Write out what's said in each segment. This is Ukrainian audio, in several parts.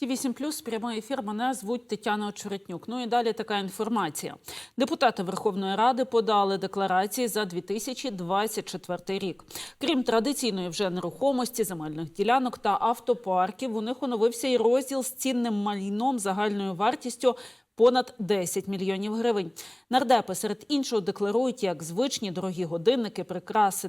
Ті 8 плюс прямий ефір. Мене звуть Тетяна Очеретнюк. Ну і далі така інформація. Депутати Верховної Ради подали декларації за 2024 рік. Крім традиційної вже нерухомості, земельних ділянок та автопарків, у них оновився і розділ з цінним майном загальною вартістю. Понад 10 мільйонів гривень. Нардепи серед іншого декларують як звичні дорогі годинники, прикраси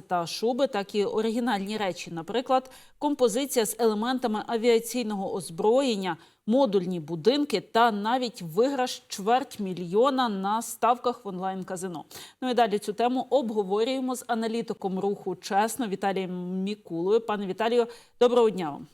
та шуби, так і оригінальні речі. Наприклад, композиція з елементами авіаційного озброєння, модульні будинки та навіть виграш чверть мільйона на ставках в онлайн-казино. Ну і далі цю тему обговорюємо з аналітиком руху чесно Віталієм Мікулою. Пане Віталію, доброго дня вам.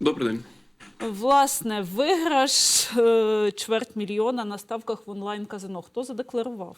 Добрий день. Власне, виграш е, чверть мільйона на ставках в онлайн-казино. Хто задекларував?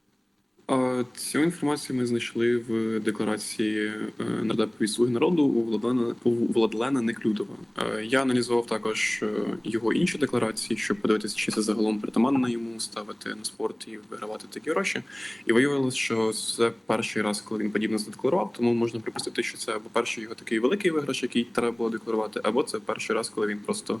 Цю інформацію ми знайшли в декларації е, нардепа від «Слуги народу у Владлена, у Владлена Неклюдова. Е, Я аналізував також е, його інші декларації, щоб подивитися, чи це загалом притаманно йому ставити на спорт і вигравати такі гроші. І виявилось, що це перший раз, коли він подібно задекларував, тому можна припустити, що це або перший його такий великий виграш, який треба було декларувати, або це перший раз, коли він просто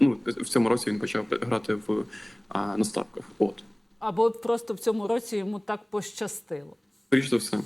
ну в цьому році він почав грати в на ставках. От. Або просто в цьому році йому так пощастило. Скоріше за все.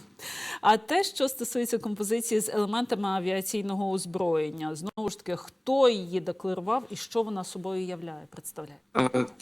А те, що стосується композиції з елементами авіаційного озброєння, знову ж таки, хто її декларував і що вона собою являє, представляє?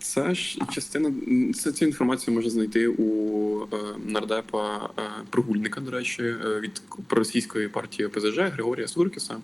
Це ж частина це цю інформацію можна знайти у е, нардепа е, прогульника, до речі, е, від проросійської партії ОПЗЖ Григорія Суркіса.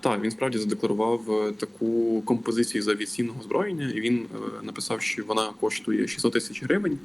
Так, він справді задекларував таку композицію з авіаційного озброєння, і він написав, що вона коштує 600 тисяч гривень.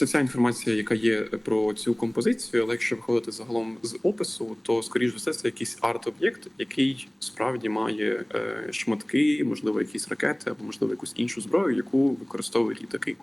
А це вся інформація, яка є про цю композицію. Але якщо виходити загалом з опису, то скоріш за все це якийсь арт-об'єкт, який справді має е, шматки, можливо, якісь ракети або можливо якусь іншу зброю, яку використовують літаки,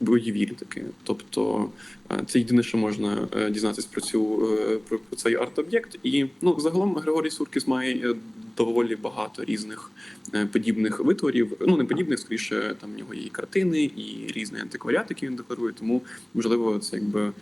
бойові літаки. Тобто е, це єдине, що можна е, дізнатися про цю е, про, цей арт-об'єкт. І ну загалом Григорій Суркіс має е, доволі багато різних е, подібних витворів. Ну не подібних, скоріше там в нього є і картини, і різний антикваріат, який він декларує. Тому можливо, це якби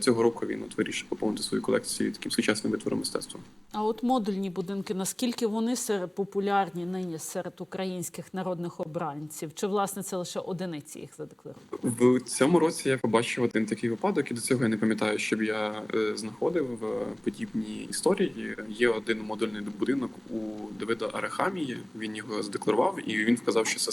цього року він от вирішив поповнити свою колекцію таким сучасним витвором мистецтва. А от модульні будинки, наскільки вони серед популярні нині серед українських народних обранців? Чи власне це лише одиниці їх задекларували? В цьому році я побачив один такий випадок, і до цього я не пам'ятаю, щоб я е, знаходив е, подібні історії. Є один модульний будинок у Давида Арахамії. Він його задекларував, і він вказав, що це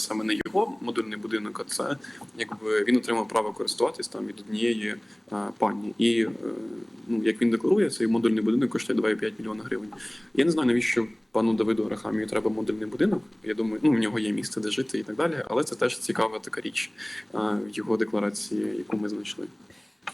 саме не його модульний будинок, а це якби він отримав право користуватись там від однієї е, пані. І е, ну як він декларує, цей модульний будинок коштує 2,5 мільйона гривень. Я не знаю, навіщо пану Давиду Арахамію треба модульний будинок. Я думаю, ну в нього є місце, де жити і так далі. Але це теж цікава така річ е, в його декларації, яку ми знайшли.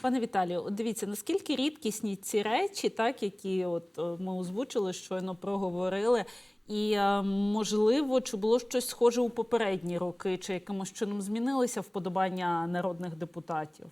Пане Віталію, дивіться, наскільки рідкісні ці речі, так які от е, ми озвучили, щойно проговорили. І можливо, чи було щось схоже у попередні роки, чи якимось чином змінилися вподобання народних депутатів?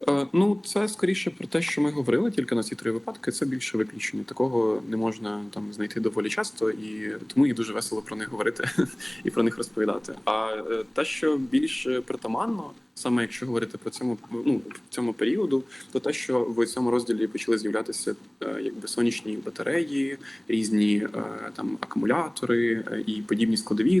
Е, Ну, це скоріше про те, що ми говорили тільки на ці три випадки. Це більше виключення. Такого не можна там знайти доволі часто, і тому і дуже весело про них говорити і про них розповідати. А е, те, що більш притаманно, саме якщо говорити про цьому ну цьому періоду, то те, що в цьому розділі почали з'являтися е, якби сонячні батареї, різні е, там акумулятори е, і подібні складові,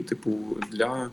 типу для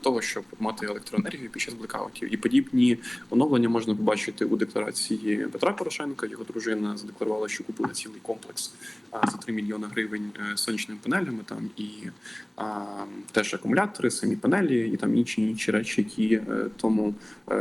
того, щоб мати електроенергію під час блекаутів. І подібні оновлення можна побачити у декларації Петра Порошенка. Його дружина задекларувала, що купила цілий комплекс за 3 мільйони гривень сонячними панелями. Там і а, теж акумулятори, самі панелі, і там інші інші речі, які тому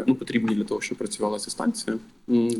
ну потрібні для того, щоб працювала ця станція.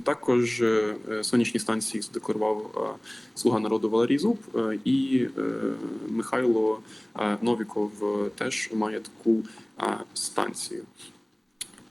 Також е, е, сонячні станції задекларував е, слуга народу Валерій Зуб е, і е, Михайло е, Новіков е, теж має таку е, станцію.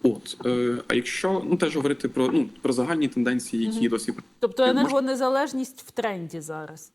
От, е, а якщо ну теж говорити про ну про загальні тенденції, які Мгм. досі Тобто енергонезалежність в тренді зараз.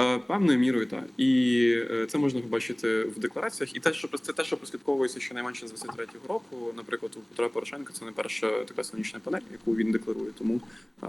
Е, Певною мірою так. І е, це можна побачити в деклараціях. І те, що це те, що прослідковується щонайменше з 23-го року. Наприклад, у Петра Порошенка це не перша така сонячна панель, яку він декларує. Тому е,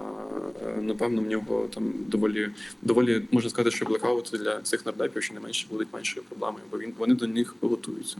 напевно в нього там доволі доволі можна сказати, що блекаути для цих нардепів щонайменше будуть меншою проблемою, бо він вони до них готуються.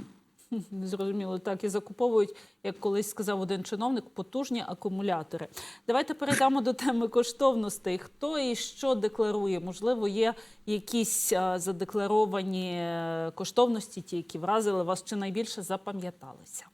Зрозуміло, так і закуповують, як колись сказав один чиновник, потужні акумулятори. Давайте перейдемо до теми коштовностей. Хто і що декларує? Можливо, є якісь задекларовані е, коштовності, ті, які вразили вас чи найбільше запам'яталися.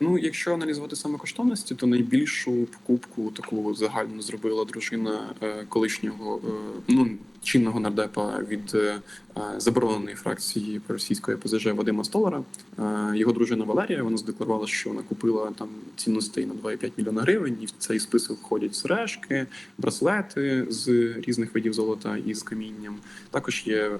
Ну, якщо аналізувати саме коштовності, то найбільшу покупку таку загальну зробила дружина е, колишнього е, ну чинного нардепа від е, е, забороненої фракції російської ПЗЖ Вадима Столара. Е, його дружина Валерія вона задекларувала, що вона купила там цінностей на 2,5 мільйона гривень, і в цей список входять сережки, браслети з різних видів золота і з камінням. Також є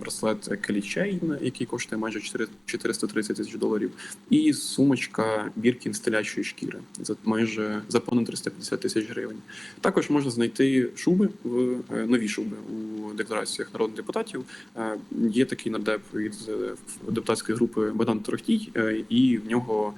браслет Келічейн, який коштує майже 4 430 тисяч доларів, і сумочка Біркін з телячої шкіри за майже за понад 350 тисяч гривень. Також можна знайти шуби в нові шуби у деклараціях народних депутатів. Е, Є такий нардеп від е, депутатської групи Богдан Торохтій, е, і в нього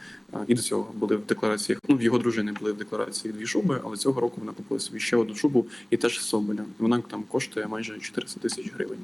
і до цього були в деклараціях. Ну в його дружини були в декларації дві шуби, але цього року вона купила собі ще одну шубу і теж Соболя. Вона там коштує майже 400 тисяч гривень.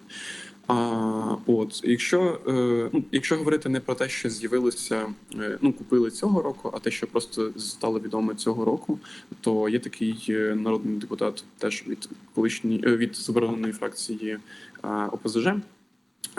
А, от, якщо, е, ну, якщо говорити не про те, що з'явилося, е, ну купили цього року, а те, що просто стало відомо цього року, то є такий е, народний депутат, теж від колишньої е, від забороненої фракції е, ОПЗЖ.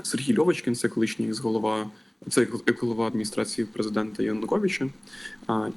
Сергій Льовочкін, це колишній голова, це голова адміністрації президента Януковича.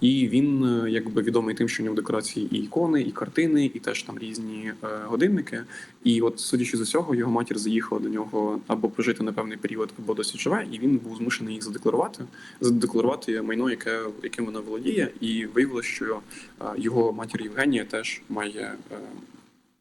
І він е, якби відомий тим, що в нього в декларації і ікони, і картини, і теж там різні е, годинники. І от, судячи з усього, його матір заїхала до нього або прожити на певний період, або досі живе, і він був змушений їх задекларувати, задекларувати майно, яке яким вона володіє, і виявилося, що е, його матір Євгенія теж має.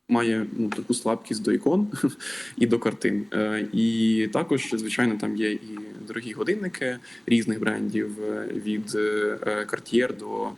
Має ну, таку слабкість до ікон і до картин. І також, звичайно, там є і дорогі годинники різних брендів е, від е, Cartier до,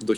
до.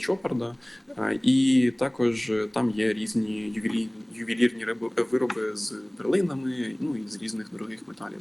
Е, І також е, там є різні ювелі, ювелірні вироби з перлинами, ну і з різних дорогих металів.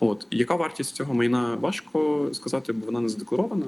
От яка вартість цього майна важко сказати, бо вона не задекларована,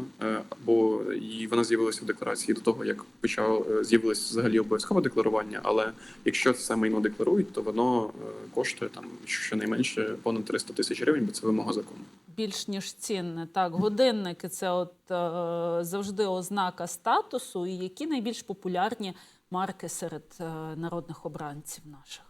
бо і вона з'явилася в декларації до того, як почав з'явилось взагалі обов'язкове декларування. Але якщо це майно декларують, то воно коштує там щонайменше понад 300 тисяч гривень, бо це вимога закону. Більш ніж цінне. Так, годинники це от е, завжди ознака статусу. І які найбільш популярні марки серед е, народних обранців наших?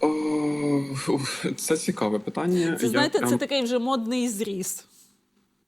О, це цікаве питання. Це Я знаєте, прям- це такий вже модний зріз.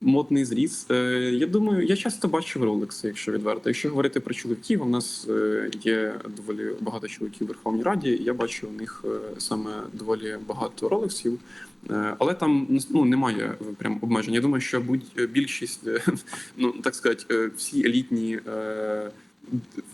Модний зріз. Е, Я думаю, я часто бачив ролекси, якщо відверто. Якщо говорити про чоловіків, у нас є доволі багато чоловіків в Верховній Раді. і Я бачу у них саме доволі багато ролексів, Е, але там ну немає прям обмежень. Я думаю, що будь більшість, е, ну так сказати, е, всі елітні.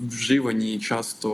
Вживані часто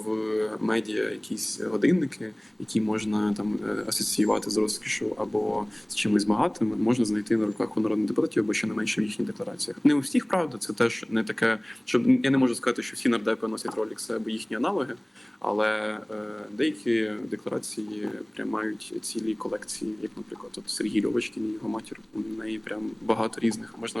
в медіа якісь годинники, які можна там е, асоціювати з розкішу або з чимось багатим, можна знайти на руках у народних депутатів або ще не менше в їхніх деклараціях. Не у всіх правда, це теж не таке, щоб я не можу сказати, що всі нардепи носять ролікси або їхні аналоги, але е, деякі декларації прям мають цілі колекції, як, наприклад, от Сергій Льовочкін і його матір. У неї прям багато різних. Можна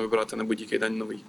вибирати на будь-який день новий.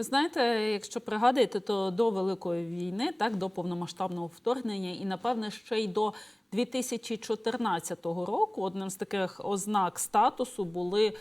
Ви знаєте, якщо пригадаєте, то до Великої війни, так до повномасштабного вторгнення, і напевне ще й до 2014 року одним з таких ознак статусу були.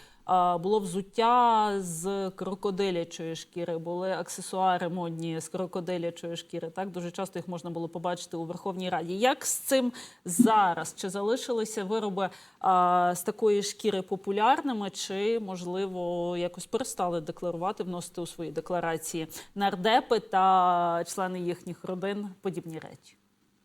Було взуття з крокодилячої шкіри, були аксесуари модні з крокодилячої шкіри. Так дуже часто їх можна було побачити у Верховній Раді. Як з цим зараз? Чи залишилися вироби а, з такої шкіри популярними, чи можливо якось перестали декларувати, вносити у свої декларації нардепи та члени їхніх родин подібні речі?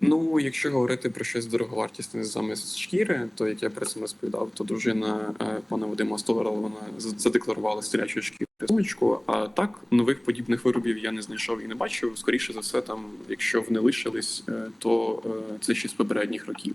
Ну, якщо говорити про щось дороговартісне саме з шкіри, то як я про це розповідав, то дружина е, пана Вадима Столара, вона задекларувала стрілячу шкіру сумочку. А так нових подібних виробів я не знайшов і не бачив. Скоріше за все, там, якщо вони лишились, е, то е, це ще з попередніх років.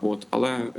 От, але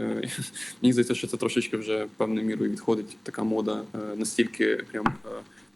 мені здається, що це трошечки вже певною мірою відходить така мода настільки прям.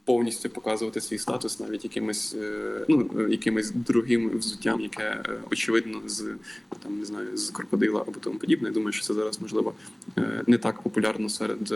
Повністю показувати свій статус навіть якимось е, ну якимось другим взуттям, яке е, очевидно з там не знаю з крокодила або тому подібне. Я думаю, що це зараз можливо е, не так популярно серед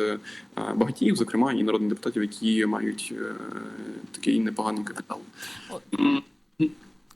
багатіїв, зокрема і народних депутатів, які мають такий непоганий капітал.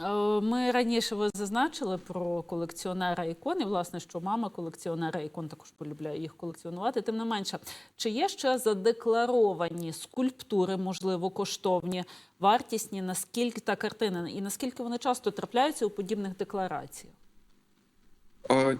Е, Ми раніше ви зазначили про колекціонера ікон, і власне, що мама колекціонера ікон також полюбляє їх колекціонувати. Тим не менше, чи є ще задекларовані скульптури, можливо, коштовні, вартісні, наскільки та картини, і наскільки вони часто трапляються у подібних деклараціях?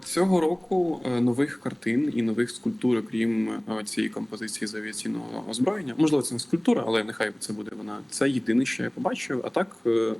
Цього року е, нових картин і нових скульптур, окрім е, цієї композиції з авіаційного озброєння, можливо, це не скульптура, але нехай це буде вона. Це єдине, що я побачив. А так, е,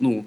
ну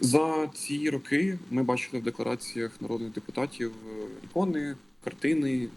за ці роки ми бачили в деклараціях народних депутатів ікони, картини.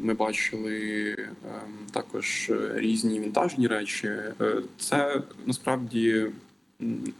Ми бачили ем, також різні вінтажні речі. Це насправді.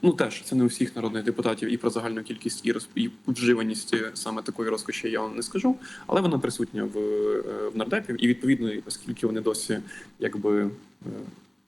Ну теж це не у всіх народних депутатів і про загальну кількість і роз і вживаність саме такої розкоші я вам не скажу, але вона присутня в, е, в нардепів, і відповідно, оскільки вони досі якби е,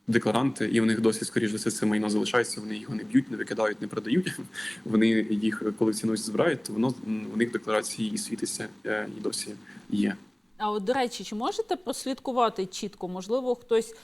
декларанти, і в них досі, скоріш за все, це майно залишається. Вони його не б'ють, не викидають, не продають. Вони їх колекціонують, збирають, то воно в них декларації і світиться е, і досі є. А от, до речі, чи можете прослідкувати чітко? Можливо, хтось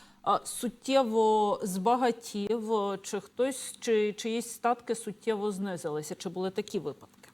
суттєво збагатів, чи хтось, чи чиїсь статки суттєво знизилися? Чи були такі випадки?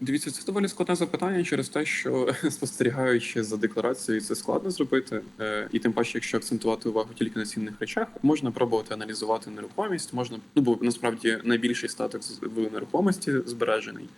Дивіться, це доволі складне запитання через те, що спостерігаючи за декларацією, це складно зробити. Е, І тим паче, якщо акцентувати увагу тільки на цінних речах, можна пробувати аналізувати нерухомість. Можна ну бо насправді найбільший статок в нерухомості збережений.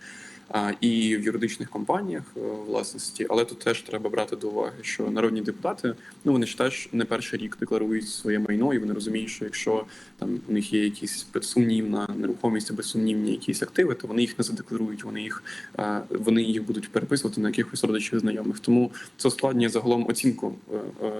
І в юридичних компаніях е, власності, але тут теж треба брати до уваги, що народні депутати, ну вони ж теж не перший рік декларують своє майно, і вони розуміють, що якщо там у них є якісь сумнівна нерухомість або сумнівні якісь активи, то вони їх не задекларують. Вони їх е, вони їх будуть переписувати на якихось родичів знайомих. Тому це ускладнює загалом оцінку е,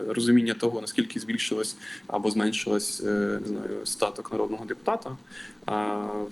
розуміння того, наскільки збільшилось або зменшилось не знаю статок народного депутата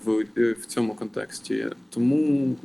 в, в цьому контексті. Тому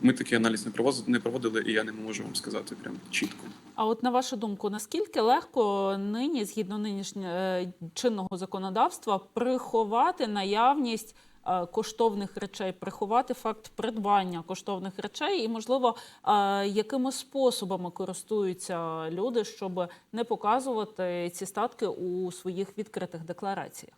ми такий аналіз не не проводили, і я не можу вам сказати прям чітко. А от на вашу думку, наскільки легко нині, згідно нинішнього е, чинного законодавства, приховати наявність е, коштовних речей, приховати факт придбання коштовних речей, і можливо, е, якими способами користуються люди, щоб не показувати ці статки у своїх відкритих деклараціях?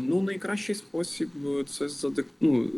Ну, найкращий спосіб це заде- ну,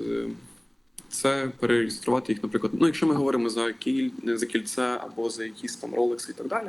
це перереєструвати їх, наприклад. Ну, якщо ми говоримо за кіль за кільце або за якісь там ролекси і так далі.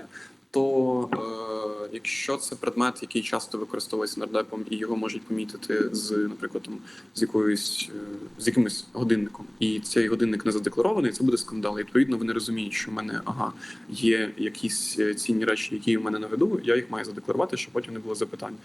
То е, якщо це предмет, який часто використовується нардепом, і його можуть помітити з, наприклад, там, з якоюсь е, з якимось годинником, і цей годинник не задекларований, це буде скандал. І, відповідно, вони розуміють, що в мене ага, є якісь е, цінні речі, які в мене на виду, я їх маю задекларувати, щоб потім не було запитань.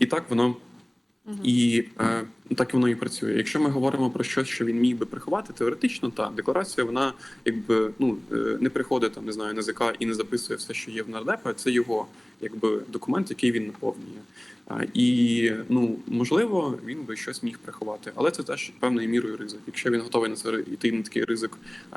І так воно і е, так воно і працює. Якщо ми говоримо про щось, що він міг би приховати, теоретично та декларація вона якби ну е, не приходить там, не знаю, НЗК і не записує все, що є в нардепа. Це його якби документ, який він наповнює. І ну можливо, він би щось міг приховати, але це теж певною мірою ризик. Якщо він готовий на це йти на такий ризик,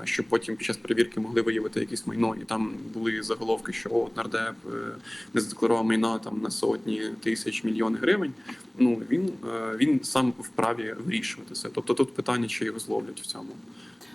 щоб потім під час перевірки могли виявити якесь майно, і там були заголовки, що от нардеп е, не задекларував майна там на сотні тисяч мільйони гривень. Ну він, е, він сам вправі вирішувати це. Тобто тут питання, чи його зловлять в цьому.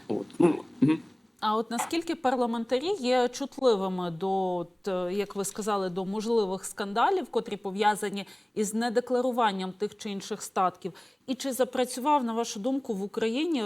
От ну мгм. А от наскільки парламентарі є чутливими до, от, е, як ви сказали, до можливих скандалів, котрі пов'язані із недекларуванням тих чи інших статків, і чи запрацював на вашу думку в Україні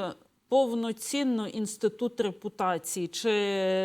повноцінно інститут репутації? Чи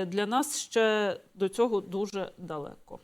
для нас ще до цього дуже далеко?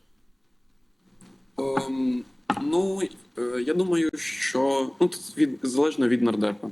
Ем, ну е, я думаю, що ну тут від залежно від нардепа.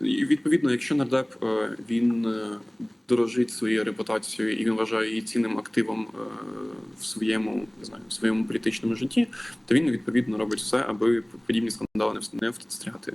І відповідно, якщо нардеп е, він е, дорожить своєю репутацією і він вважає її цінним активом е, в своєму не знаю, в своєму політичному житті, то він відповідно робить все, аби подібні скандали не вс- встрягати.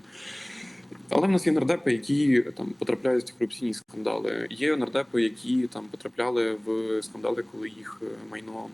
Але в нас є нардепи, які там потрапляють в корупційні скандали. Є нардепи, які там потрапляли в скандали, коли їх майно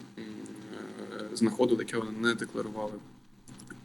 знаходили, яке вони не декларували.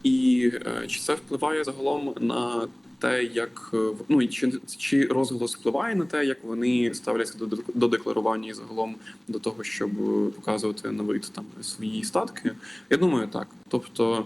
І чи це впливає загалом на те, як е, ну чи, чи розголос впливає на те, як вони ставляться до, до декларування і загалом до того, щоб е, показувати на вид там свої статки? Я думаю, так. Тобто. Е,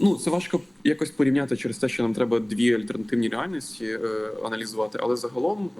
Ну, це важко якось порівняти через те, що нам треба дві альтернативні реальності аналізувати. Але загалом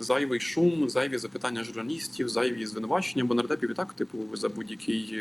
зайвий шум, зайві запитання журналістів, зайві звинувачення, бо нардепів і так, типу, за будь-який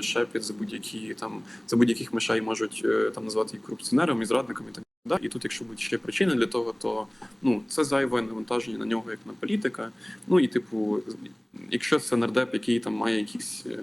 шепіт, за будь-які там за будь-яких мишей можуть там назвати і корупціонером, і зрадником, і так далі. І тут, якщо будуть ще причини для того, то ну це зайве навантаження на нього як на політика. Ну і типу, якщо це нардеп, який там має якісь. е,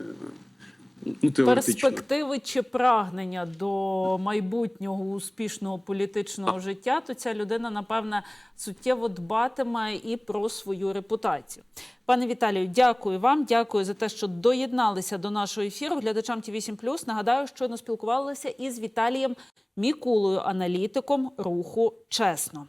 Ну, перспективи чи прагнення до майбутнього успішного політичного життя, то ця людина, напевне, суттєво дбатиме і про свою репутацію. Пане Віталію, дякую вам. Дякую за те, що доєдналися до нашого ефіру. Глядачам ті 8 Нагадаю, що спілкувалися із Віталієм Мікулою, аналітиком руху чесно.